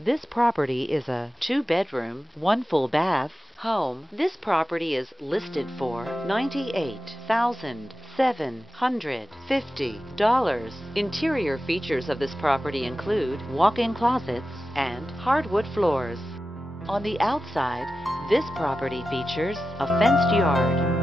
This property is a two-bedroom, one full bath home. This property is listed for $98,750. Interior features of this property include walk-in closets and hardwood floors. On the outside, this property features a fenced yard,